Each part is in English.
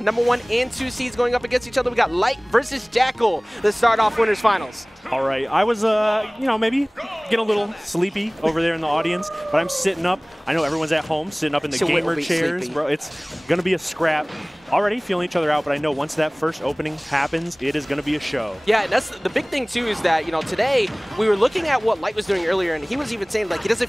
number one and two seeds going up against each other. We got Light versus Jakal, the start off winners finals. All right, I was, uh, you know, maybe getting a little sleepy over there in the audience, but I'm sitting up. I know everyone's at home, sitting up in the So gamer chairs, sleepy. bro. It's gonna be a scrap. Already feeling each other out, but I know once that first opening happens, it is gonna be a show. Yeah, and that's the big thing too is that, you know, today we were looking at what Light was doing earlier, and he was even saying, like, he doesn't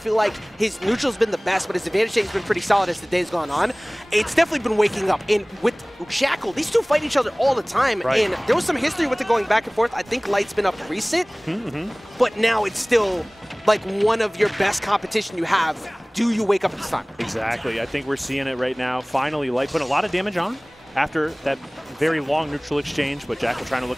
feel like his neutral's been the best, but his advantage state's been pretty solid as the day's gone on. It's definitely been waking up. And with Jakal, these two fight each other all the time, Right. and there was some history with it going back and forth. I think Light's been up recent, Mm-hmm. but now it's still like one of your best competition you have. Do you wake up at this time? Exactly. I think we're seeing it right now. Finally, Light putting a lot of damage on after that very long neutral exchange, but Jakal trying to look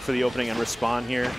for the opening and respond here.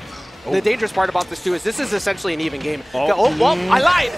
The oh. dangerous part about this too is this is essentially an even game. Oh. Oh, well, I lied.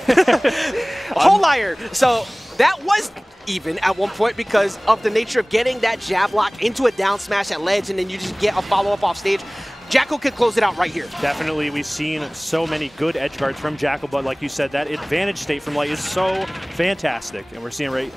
a whole liar. So that was even at one point because of the nature of getting that jab lock into a down smash at ledge, and then you just get a follow up off stage. Jakal could close it out right here. Definitely, we've seen so many good edge guards from Jakal, but like you said, that advantage state from Light is so fantastic, and we're seeing right,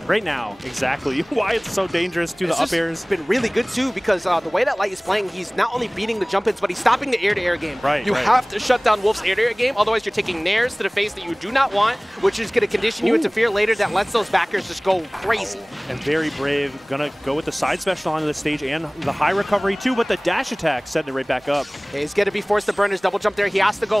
right now exactly why it's so dangerous to the up airs. been really good too because uh, the way that Light is playing, he's not only beating the jump ins, but he's stopping the air to air game. Right, You right. have to shut down Wolf's air to air game, otherwise you're taking nairs to the face that you do not want, which is going to condition you into fear later that lets those backers just go crazy. And very brave, gonna go with the side special onto the stage and the high recovery too, but the dash attack setting it right back up. He's going to be forced to burn his double jump there. He has to go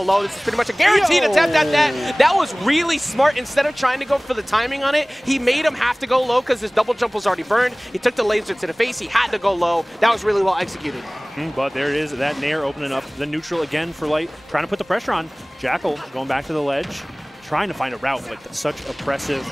low. This is pretty much a guaranteed Yo. attempt at that. That was really smart. Instead of trying to go for the timing on it, he made him have to go low because his double jump was already burned. He took the laser to the face. He had to go low. That was really well executed. Mm, But there it is, that Nair opening up the neutral again for Light, trying to put the pressure on. Jakal going back to the ledge, trying to find a route, like such oppressive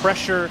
pressure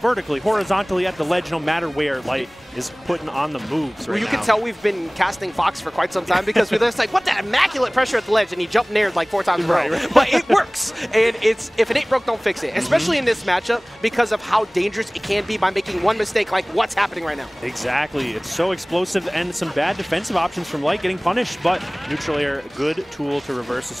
vertically, horizontally at the ledge, no matter where Light is putting on the moves right you now. can tell we've been casting Fox for quite some time because we're just like, what that immaculate pressure at the ledge, and he jumped nared like four times in a row. Right, right. But it works, and it's if it ain't broke, don't fix it. Especially Mm-hmm. in this matchup because of how dangerous it can be by making one mistake, like what's happening right now. Exactly. It's so explosive and some bad defensive options from Light getting punished, but neutral air, good tool to reverse the It's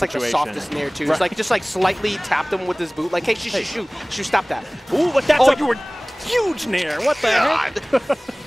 like the softest nair too. Right. It's like just like slightly tapped him with his boot, like, hey, shoot, Hey. shoot, shoot, stop that. Ooh, but that's Oh, a you were huge nair. What the heck?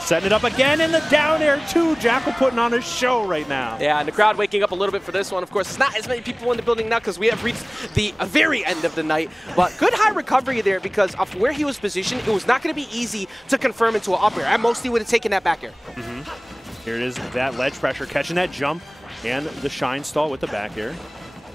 Setting it up again in the down air too. Jakal putting on a show right now. Yeah, and the crowd waking up a little bit for this one. Of course, it's not as many people in the building now because we have reached the very end of the night. But good high recovery there because of where he was positioned. It was not going to be easy to confirm into an up air. I mostly would have taken that back air. Mm-hmm. Here it is, that ledge pressure, catching that jump, and the shine stall with the back air.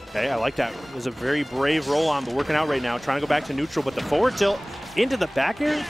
Okay, I like that. It was a very brave roll on, but working out right now. Trying to go back to neutral, but the forward tilt into the back air.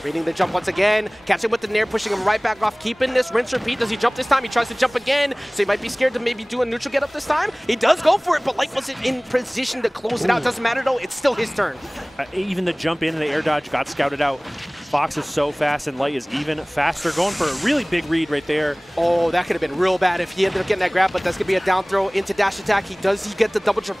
Reading the jump once again, catching with the nair, pushing him right back off, keeping this. Rinse, repeat. Does he jump this time? He tries to jump again, so he might be scared to maybe do a neutral get up this time. He does go for it, but Light wasn't in position to close it out. Doesn't matter though, it's still his turn. Uh, even the jump in and the air dodge got scouted out. Fox is so fast, and Light is even faster. Going for a really big read right there. Oh, that could have been real bad if he ended up getting that grab, but that's going to be a down throw into dash attack. He does he get the double jump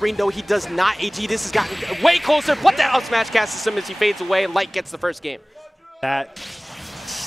ring, though he does not. AG, this has gotten way closer. What that up smash casts him as he fades away, Light gets the first game. That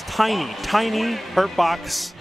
tiny, tiny hurt box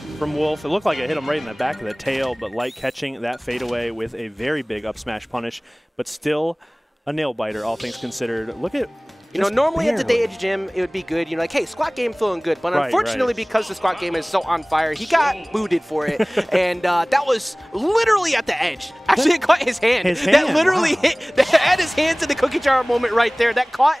from Wolf. It looked like it hit him right in the back of the tail, but Light catching that fadeaway with a very big up smash punish, but still a nail biter, all things considered. Look at. You know, just normally at the day edge gym, it would be good. You know, like, hey, squat game feeling good. But Right, unfortunately, right. because the squat game is so on fire, he got booted for it. and uh, that was literally at the edge. Actually, it caught his hand. His That literally wow. hit, that had his hands in the cookie jar moment right there. That caught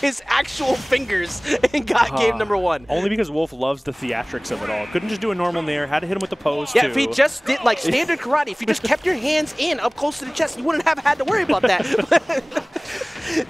his actual fingers and got game Ah, number one. Only because Wolf loves the theatrics of it all. Couldn't just do a normal nair. Had to hit him with the pose Yeah, too. if he just did like standard karate, if you just kept your hands in up close to the chest, you wouldn't have had to worry about that.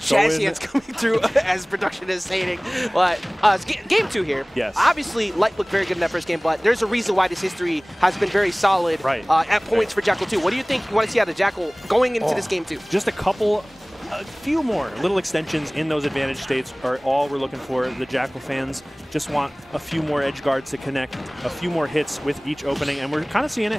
Hands coming through as production is stating. But uh, game two here. Yes. Obviously, Light looked very good in that first game, but there's a reason why this history has been very solid Right. uh, at points for Jakal 2. What do you think you want to see out of Jakal going into Oh. this game too. just a couple, a few more little extensions in those advantage states are all we're looking for. The Jakal fans just want a few more edge guards to connect, a few more hits with each opening, and we're kind of seeing it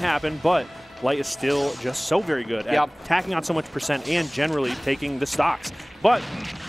happen, but Light is still just so very good at Yep. tacking on so much percent and generally taking the stocks. But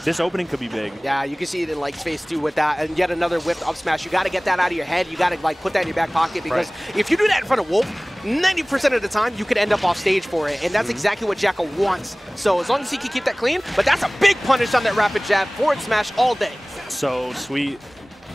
this opening could be big. Yeah, you can see it in Light's face too with that, and yet another whipped up smash. You got to get that out of your head. You got to like put that in your back pocket because if you do that in front of Wolf, 90% of the time you could end up off stage for it, and that's mm-hmm. exactly what Jakal wants. So as long as he can keep that clean, but that's a big punish on that rapid jab, forward smash all day. So sweet.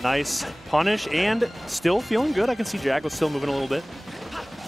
Nice punish and still feeling good. I can see Jakal still moving a little bit.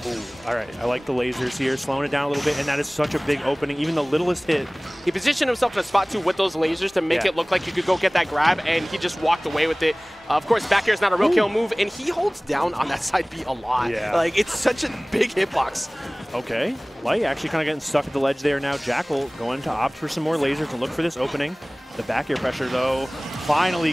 Ooh, all right, I like the lasers here, slowing it down a little bit, and that is such a big opening. Even the littlest hit. He positioned himself in a spot, too, with those lasers to make Yeah. it look like you could go get that grab, and he just walked away with it. Uh, of course, back air is not a real Ooh. kill move, and he holds down on that side B a lot. Yeah. Like, it's such a big hitbox. Okay, Light actually kind of getting stuck at the ledge there now. Jakal going to opt for some more lasers and look for this opening. The back air pressure, though, finally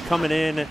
coming in.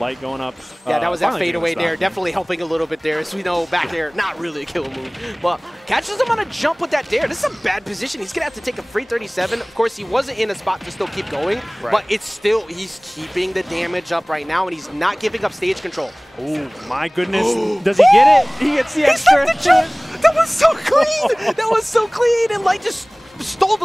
Light going up. Yeah, uh, that was that finally getting fadeaway there. Definitely helping a little bit there. As we know, back air, not really a kill move. But catches him on a jump with that dare. This is a bad position. He's going to have to take a free 37. Of course, he wasn't in a spot to still keep going. Right. But it's still, he's keeping the damage up right now, and he's not giving up stage control. Oh, my goodness. Does he get it? He gets the He extra. the jump! That was so clean! that was so clean! And Light just stole the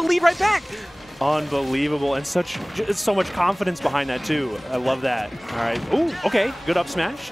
lead right back. Unbelievable, and such so much confidence behind that too. I love that. All right. Ooh, okay, good up smash.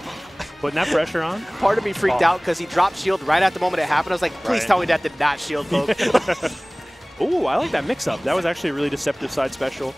Putting that pressure on. Part of me freaked Oh. out because he dropped shield right at the moment it happened. I was like, please Right. tell me that did not shield poke. Ooh, I like that mix-up. That was actually a really deceptive side special.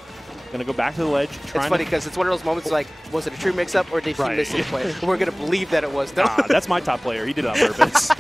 Gonna go back to the ledge. It's funny because it's one of those moments like, was it a true mix-up or did he Right. miss his play? We're gonna believe that it was. though. Ah, that's my top player. He did it on purpose.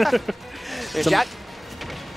Jack,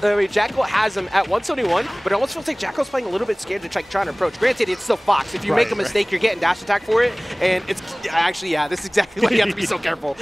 I mean, Jakal has him at 171, but it almost feels like Jakal's playing a little bit scared to try trying to approach. Granted, it's still Fox. If you make Right, a right. mistake, you're getting dash attack for it, and it's actually yeah, this is exactly why you have to be so careful.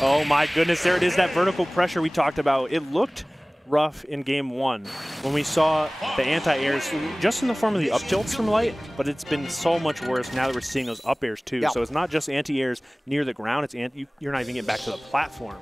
oh my goodness, there it is. That vertical pressure we talked about. It looked rough in game one when we saw the anti-airs just in the form of the up tilts from Light, but it's been so much worse now that we're seeing those up airs too. Yeah. So it's not just anti-airs near the ground, it's anti- you're not even getting back to the platform.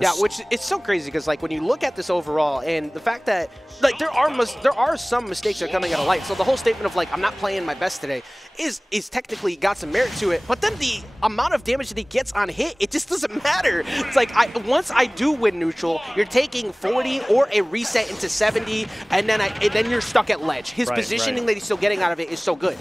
Yeah, which it's so crazy because like when you look at this overall, and the fact that like there are there are some mistakes that are coming out of light. So the whole statement of like I'm not playing my best today is is technically got some merit to it. But then the amount of damage that he gets on hit, it just doesn't matter. It's like I once I do win neutral, you're taking 40 or a reset into 70, and then I and then you're stuck at ledge. His Right, positioning right. that he's still getting out of it is so good.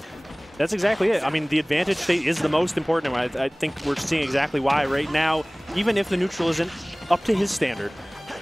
That's exactly it. I mean, the advantage state is the most important. I, I think we're seeing exactly why right now, even if the neutral isn't up to his standard,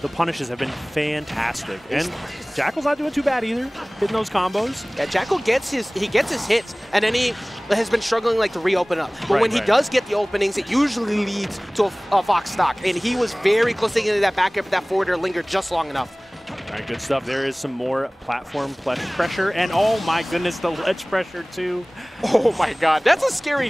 the punishes have been fantastic. And Jakal's not doing too bad either, hitting those combos. Yeah, Jakal gets his he gets his hits, and then he has been struggling like to reopen up. But Right, when he does get the openings, it usually leads to a, a Fox stock, and he was very close to getting that back up, but that forward air lingered just long enough. All right, good stuff. There is some more platform pressure. And oh my goodness, the ledge pressure too. Oh my god, that's a scary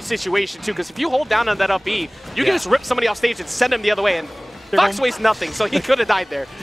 situation too, because if you hold down on that up B, you Yeah. can just rip somebody off stage and send them the other way, and Fox going- weighs nothing, so he could have died there.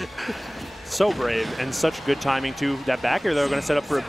So brave and such good timing too. That back air, they're going to set up for a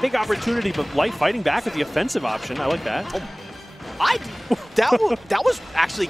big opportunity, but Light fighting back with the offensive option. I like that. Oh, I that that was actually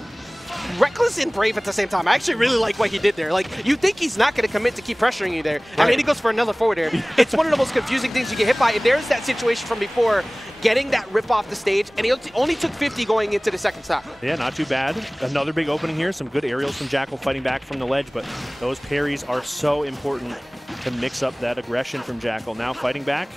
reckless and brave at the same time. I actually really like what he did there. Like you think he's not going to commit to keep pressuring you there. I mean, he goes for another forward air. it's one of the most confusing things you get hit by. And there's that situation from before, getting that rip off the stage, and he only took 50 going into the second stock. Yeah, not too bad. Another big opening here. Some good aerials from Jakal fighting back from the ledge, but those parries are so important to mix up that aggression from Jakal. Now fighting back,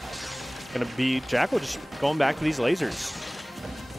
gonna be Jakal just going back to these lasers.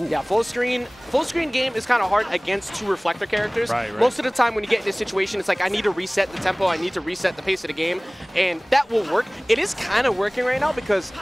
Yeah, full screen. Full screen game is kind of hard against two reflector characters. Right, right. Most of the time, when you get in this situation, it's like I need to reset the tempo. I need to reset the pace of the game, and that will work. It is kind of working right now because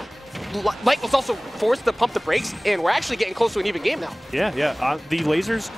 Li- Light was also forced to pump the brakes, and we're actually getting close to an even game now. Yeah, yeah. Uh, the lasers,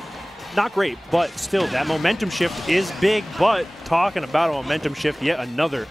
not great, but still, that momentum shift is big. But talking about a momentum shift, yet another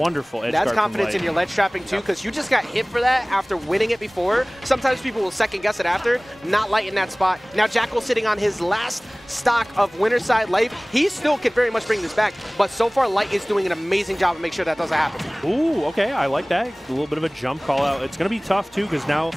wonderful edge That's confidence in your ledge trapping too, because you just got hit for that after winning it before. Sometimes people will second guess it after, not light in that spot. Now Jakal sitting on his last stock of winner side life. He still could very much bring this back, but so far Light is doing an amazing job to make sure that doesn't happen. Ooh, okay, I like that. A little bit of a jump call out. It's going to be tough too because now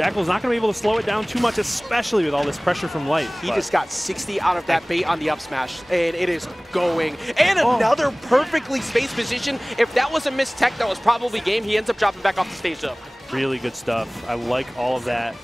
Jakal's not going to be able to slow it down too much, especially with all this pressure from Light. He But- just got 60 out of that bait on the up smash, and it is going. And Oh. another perfectly spaced position. If that was a missed tech, that was probably game. He ends up dropping back off the stage though. really good stuff. I like all of that.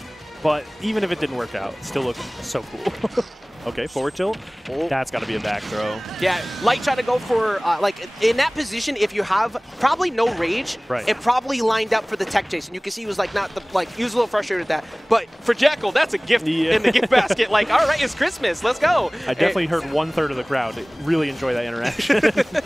But even if it didn't work out, it still looked so cool. okay, forward tilt. Oh. That's got to be a back throw. Yeah, Light tried to go for, uh, like, in that position, if you have probably no rage, Right. it probably lined up for the tech chase. And you can see he was, like, not, the, like, he was a little frustrated with that. But for Jakal, that's a gift Yeah. in the gift basket. Like, all right, it's Christmas. Let's go. I definitely heard one third of the crowd really enjoy that interaction.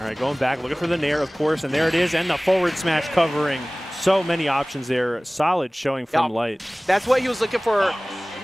All right, going back, looking for the Nair, of course, and there it is, and the forward smash covering. So many options there. Solid showing from Yup. Light. That's what he was looking for.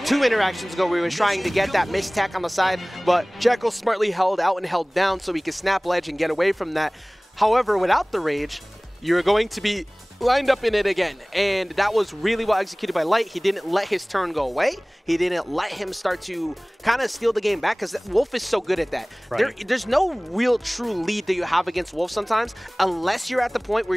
Two interactions ago where he was trying to get that mistack on the side, but Jakal smartly held out and held down so he could snap ledge and get away from that. However, without the rage, you're going to be lined up in it again. And that was really well executed by Light. He didn't let his turn go away. He didn't let him start to kind of steal the game back because Wolf is so good at that. Right. There, there's no real true lead that you have against Wolf sometimes unless you're at the point where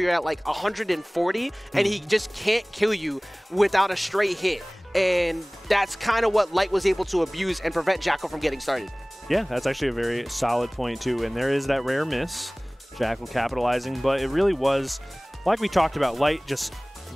you're at like 140 and hmm. he just can't kill you without a straight hit. And that's kind of what Light was able to abuse and prevent Jakal from getting started. Yeah, that's actually a very solid point too. And there is that rare miss, Jakal capitalizing, but it really was, like we talked about, Light just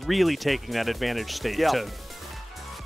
really taking that advantage state Yeah. to,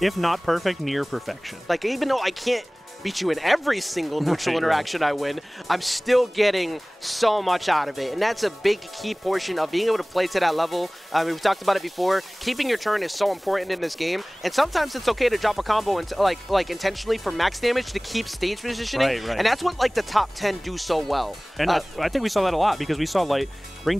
if not perfect, near perfection. Like even though I can't beat you in every single neutral interaction I win, I'm still getting so much out of it. And that's a big key portion of being able to play to that level. I mean, we talked about it before. Keeping your turn is so important in this game. And sometimes it's okay to drop a combo and like like intentionally for max damage to keep stage positioning. Right, right. And that's what like the top 10 do so well. And Uh, I, I think we saw that a lot because we saw Light bring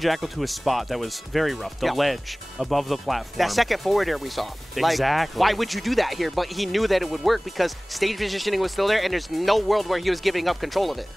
Jakal to a spot that was very rough, the Yeah. ledge above the platform. that second forward air we saw. Like, Exactly. why would you do that here? But he knew that it would work because stage positioning was still there, and there's no world where he was giving up control of it.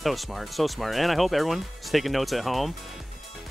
So smart, so smart. And I hope everyone is taking notes at home.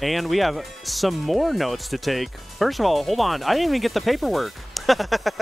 And we have some more notes to take. First of all, hold on. I didn't even get the paperwork.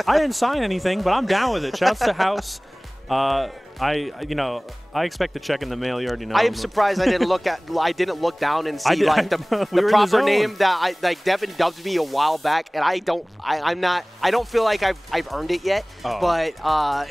I didn't sign anything, but I'm down with it. Shouts to House. Uh, I, you know, I expect the check in the mail. You already know. I am surprised I didn't look at I didn't look down and see did- like the, we the in the proper name that I like Devin dubbed me a while back and I don't I, I'm not I don't feel like I've I've earned it yet. Oh. But uh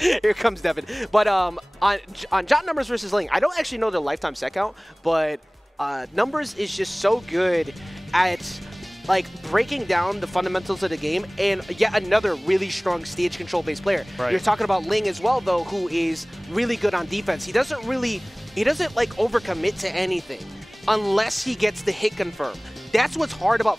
here comes Devin. But um on on Jot Numbers versus Ling, I don't actually know their lifetime set count, but uh, Numbers is just so good at like breaking down the fundamentals of the game and yet another really strong stage control based player. Right. You're talking about Ling as well though, who is really good on defense. He doesn't really he doesn't like overcommit to anything unless he gets the hit confirm. That's what's hard about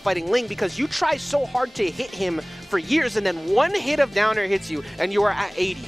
fighting Ling because you try so hard to hit him for years and then one hit of downer hits you and you are at 80.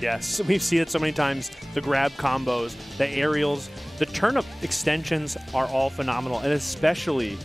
Yes, we've seen it so many times. The grab combos, the aerials, the turnip extensions are all phenomenal, and especially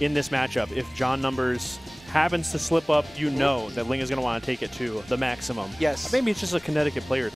in this matchup, if John Numbers happens to slip up, you know that Ling is going to want to take it to the maximum. Yes. Maybe it's just a Connecticut player